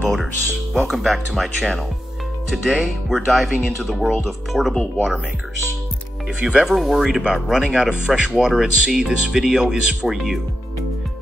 boaters, welcome back to my channel. Today, we're diving into the world of portable water makers. If you've ever worried about running out of fresh water at sea, this video is for you.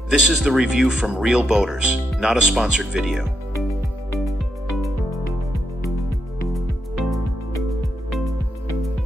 This is the review from Real Boaters, not a sponsored video.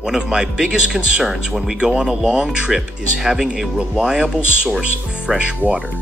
One of my biggest concerns when we go on a long trip is having a reliable source of fresh water.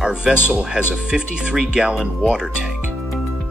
Our vessel has a 53 gallon water tank.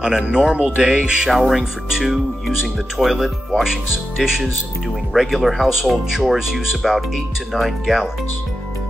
On a normal day, showering for two, using the toilet, washing some dishes, and doing regular household chores use about 8 to 9 gallons.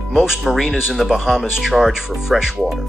Most marinas in the Bahamas charge for fresh water,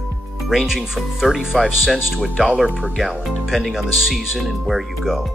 ranging from 35 cents to a dollar per gallon, depending on the season and where you go.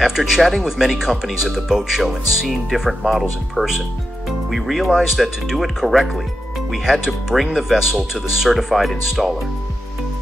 After chatting with many companies at the boat show and seeing different models in person, we realized that to do it correctly, we had to bring the vessel to the certified installer,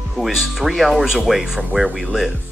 who is three hours away from where we live.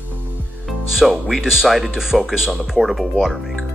So we decided to focus on the portable water maker.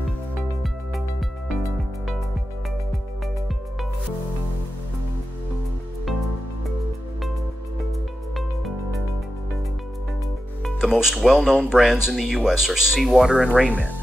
The most well-known brands in the US are Seawater and Rainman.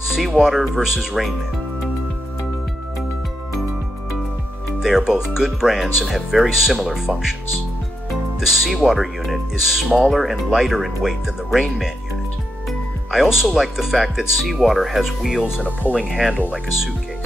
Seawater versus Rainman. They are both good brands and have very similar functions. The Seawater unit is smaller and lighter in weight than the Rainman unit. I also like the fact that Seawater has wheels and a pulling handle like a suitcase.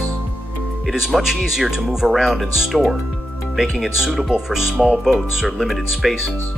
It is much easier to move around and store, making it suitable for small boats or limited spaces.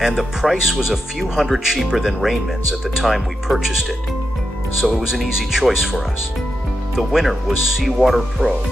And the price was a few hundred cheaper than Rainman's at the time we purchased it, so it was an easy choice for us. The winner was Seawater Pro,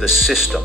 the system.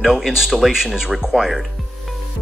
No installation is required.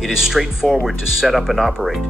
It is straightforward to set up and operate,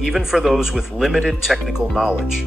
even for those with limited technical knowledge.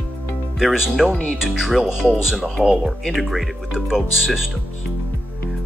There is no need to drill holes in the hull or integrate it with the boat's systems.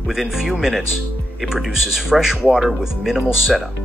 Within few minutes, it produces fresh water with minimal setup.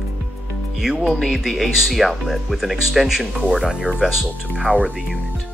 You will need the AC outlet with an extension cord on your vessel to power the unit.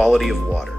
Quality of water.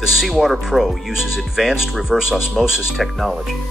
The Seawater Pro uses advanced reverse osmosis technology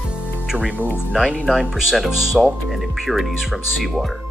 to remove 99% of salt and impurities from seawater.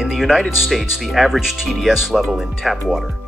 In the United States, the average TDS level in tap water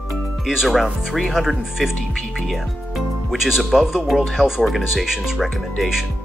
is around 350 ppm, which is above the World Health Organization's recommendation.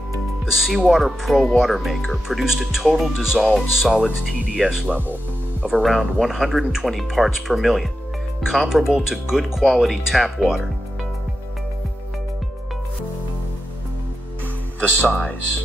The Seawater Pro Water Maker produced a total dissolved solids TDS level of around 120 parts per million, comparable to good quality tap water. The size.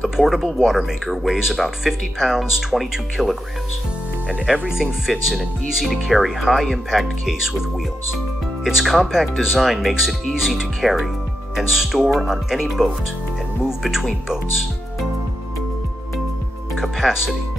The portable water maker weighs about 50 pounds 22 kilograms, and everything fits in an easy to carry high impact case with wheels. Its compact design makes it easy to carry and store on any boat and move between boats. Capacity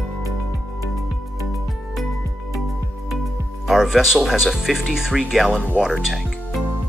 Our vessel has a 53 gallon water tank.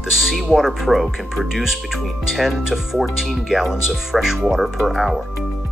The Seawater Pro can produce between 10 to 14 gallons of fresh water per hour,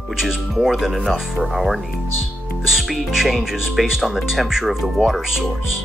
which is more than enough for our needs. The speed changes based on the temperature of the water source.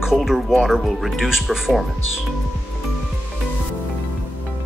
Colder water will reduce performance,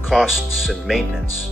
costs, and maintenance.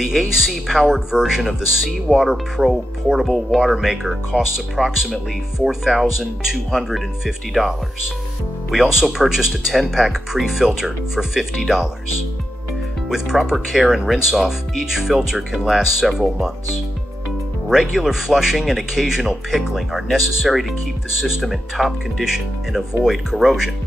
The AC-powered version of the Seawater Pro portable water maker costs approximately $4,250. We also purchased a 10-pack pre-filter for $50. With proper care and rinse-off, each filter can last several months. Regular flushing and occasional pickling are necessary to keep the system in top condition and avoid corrosion.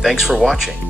Thanks for watching.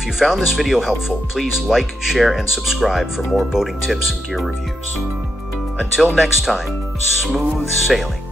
If you found this video helpful, please like, share, and subscribe for more boating tips and gear reviews. Until next time, smooth sailing.